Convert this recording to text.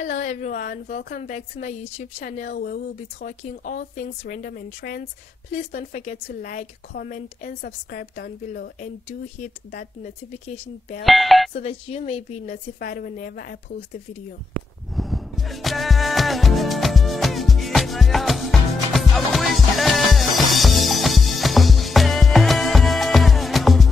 Hello everyone, welcome back to my YouTube channel where we'll be talking all things random and trends. Please don't forget to like, comment and subscribe down below and do hit that notification bell so that you may be notified whenever I post a video.